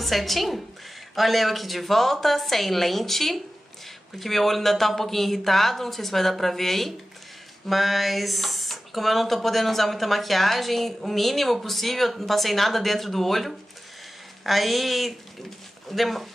tudo certinho? Olha eu aqui de volta, sem lente, porque meu olho ainda tá um pouquinho irritado, não sei se vai dar pra ver aí. Mas como eu não tô podendo usar muita maquiagem, o mínimo possível, não passei nada dentro do olho. Aí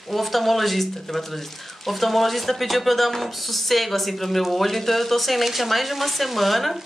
o oftalmologista, dermatologista, o oftalmologista pediu pra eu dar um sossego assim pro meu olho, então eu tô sem lente há mais de uma semana.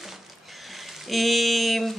E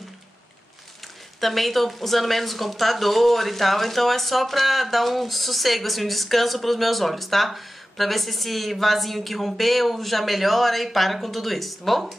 também tô usando menos o computador e tal, então é só pra dar um sossego, assim, um descanso pros meus olhos, tá? Pra ver se esse vasinho que rompeu já melhora e para com tudo isso, tá bom?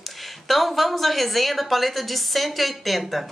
Então vamos à resenha da paleta de 180.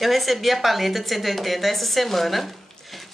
Eu recebi a paleta de 180 essa semana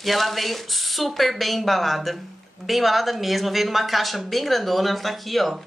e ela veio super bem embalada. Bem embalada mesmo, veio numa caixa bem grandona, ela tá aqui, ó.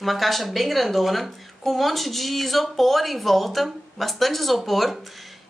Uma caixa bem grandona, com um monte de isopor em volta, bastante isopor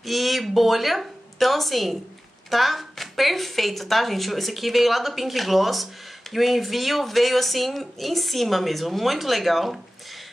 e bolha. Então, assim, tá perfeito, tá, gente? Esse aqui veio lá do Pink Gloss e o envio veio, assim, em cima mesmo, muito legal.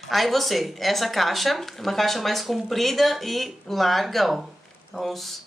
Aí você, essa caixa, uma caixa mais comprida e larga, ó. Então, uns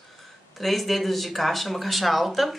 Três dedos de caixa, uma caixa alta.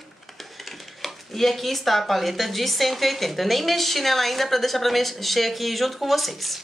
E aqui está a paleta de 180. Eu nem mexi nela ainda para deixar para mexer aqui junto com vocês.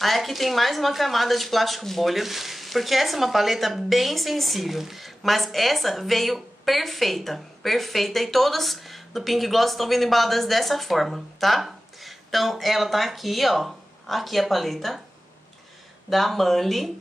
Aí aqui tem mais uma camada de plástico bolha, porque essa é uma paleta bem sensível. Mas essa veio perfeita, perfeita. E todas do Pink Gloss estão vindo embaladas dessa forma, tá? Então ela tá aqui, ó. Aqui a paleta da Manly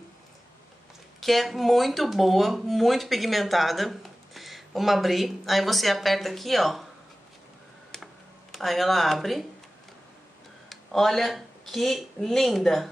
que é muito boa, muito pigmentada. Vamos abrir. Aí você aperta aqui, ó. Aí ela abre. Olha que linda.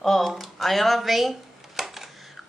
Ó, aí ela vem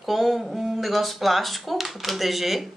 com um negócio plástico pra proteger.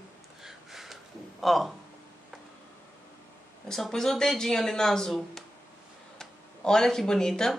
Ó. Eu só pus o dedinho ali no azul. Olha que bonita.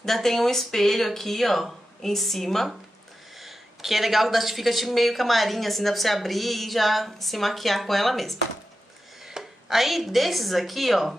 Ainda tem um espelho aqui, ó, em cima. Que é legal, fica tipo meio camarim, assim, dá pra você abrir e já se maquiar com ela mesma. Aí, desses aqui, ó,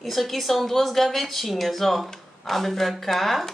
isso aqui são duas gavetinhas, ó. Abre pra cá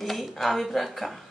e abre pra cá.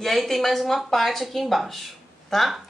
E aí tem mais uma parte aqui embaixo, tá?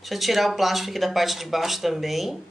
Deixa eu tirar o plástico aqui da parte de baixo também.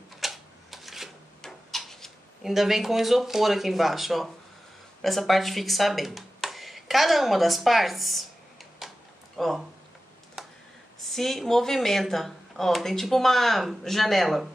Ainda vem com isopor aqui embaixo, ó para essa parte fixar bem. Cada uma das partes, ó, se movimenta, ó, tem tipo uma janela.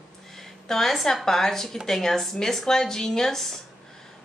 Então essa é a parte que tem as mescladinhas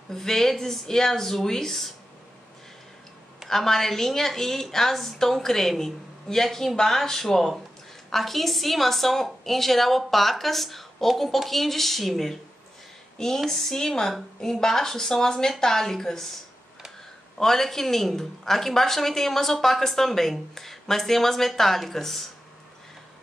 verdes e azuis, amarelinha e as tom creme. E aqui embaixo, ó, aqui em cima são em geral opacas ou com um pouquinho de shimmer. E em cima, embaixo, são as metálicas. Olha que lindo. Aqui embaixo também tem umas opacas também, mas tem umas metálicas.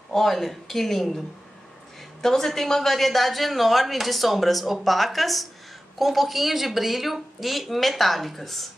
Olha que lindo. Então você tem uma variedade enorme de sombras opacas, com um pouquinho de brilho e metálicas.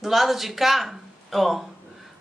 Do lado de cá, ó,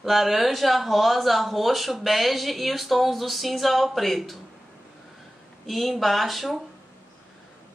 laranja, rosa, roxo, bege e os tons do cinza ao preto. E embaixo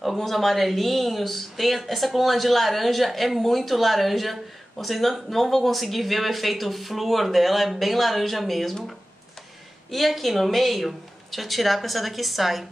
alguns amarelinhos. Tem essa coluna de laranja, é muito laranja. Vocês não, não vão conseguir ver o efeito flúor dela, é bem laranja mesmo. E aqui no meio, deixa eu tirar que essa daqui sai.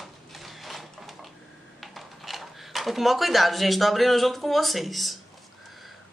Tô com o maior cuidado, gente, tô abrindo junto com vocês.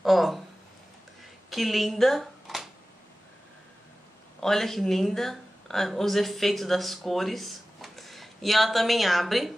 Ó, que linda. Olha que linda os efeitos das cores. E ela também abre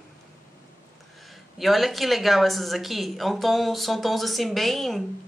e olha que legal essas aqui. É um tom, são tons assim bem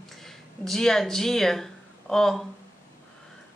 dia a dia. Ó.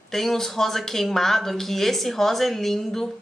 Tem uns rosa queimado aqui. Esse rosa é lindo.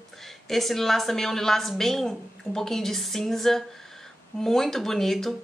Esse lilás também é um lilás bem... um pouquinho de cinza. Muito bonito.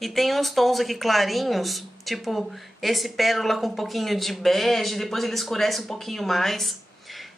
E tem uns tons aqui clarinhos. Tipo, esse pérola com um pouquinho de bege. Depois ele escurece um pouquinho mais.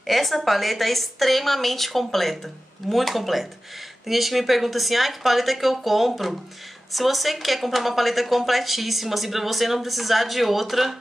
Essa paleta é extremamente completa. Muito completa. Tem gente que me pergunta assim, ah, que paleta que eu compro? Se você quer comprar uma paleta completíssima, assim, pra você não precisar de outra,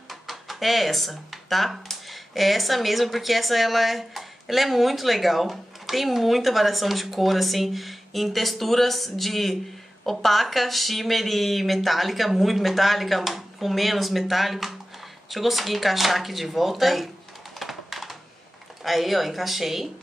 é essa, tá? É essa mesmo, porque essa, ela é, ela é muito legal. Tem muita variação de cor, assim, em texturas de opaca, shimmer e metálica, muito metálica, com menos metálico. Deixa eu conseguir encaixar aqui de volta. Aí. Aí, ó, encaixei.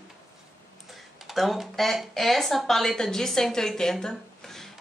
Então, é essa paleta de 180.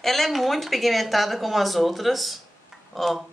Ela é muito pigmentada como as outras. Ó.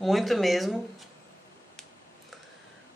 Muito mesmo.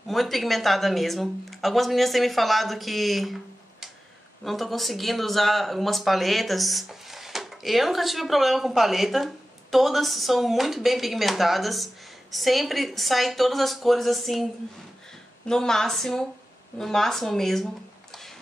Muito pigmentada mesmo. Algumas meninas têm me falado que não tô conseguindo usar algumas paletas. Eu nunca tive problema com paleta. Todas são muito bem pigmentadas. Sempre sai todas as cores assim, no máximo. No máximo mesmo.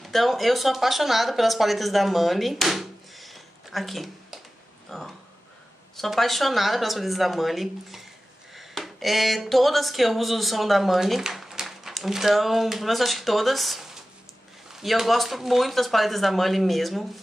Então, eu sou apaixonada pelas paletas da Mani. Aqui. Ó. Sou apaixonada pelas paletas da Mani. É, todas que eu uso são da Mani. Então, pelo menos acho que todas. E eu gosto muito das paletas da Mani mesmo.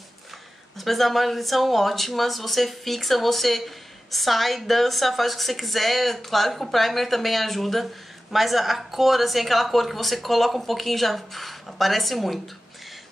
As paletas da Mani são ótimas. Você fixa, você sai, dança, faz o que você quiser. Claro que o primer também ajuda. Mas a, a cor, assim, aquela cor que você coloca um pouquinho já aparece muito.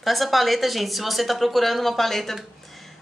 Então essa paleta, gente, se você tá procurando uma paleta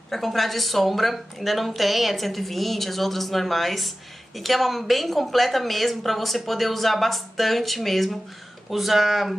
pra comprar de sombra, ainda não tem, é de 120, as outras normais. E que é uma bem completa mesmo, pra você poder usar bastante mesmo usar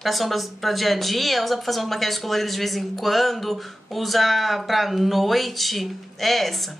para sombras para dia a dia, usar para fazer umas maquiagens coloridas de vez em quando, usar para noite, é essa.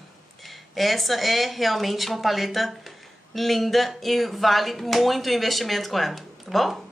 Essa é realmente uma paleta linda e vale muito o investimento com ela, tá bom?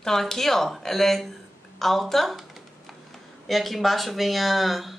Então aqui, ó, ela é alta e aqui embaixo vem a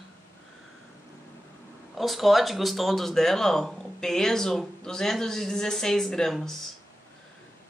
os códigos todos dela, ó, o peso, 216 gramas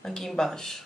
aqui embaixo.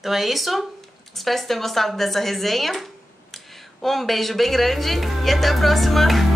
Então é isso. Espero que vocês tenham gostado dessa resenha. Um beijo bem grande e até a próxima!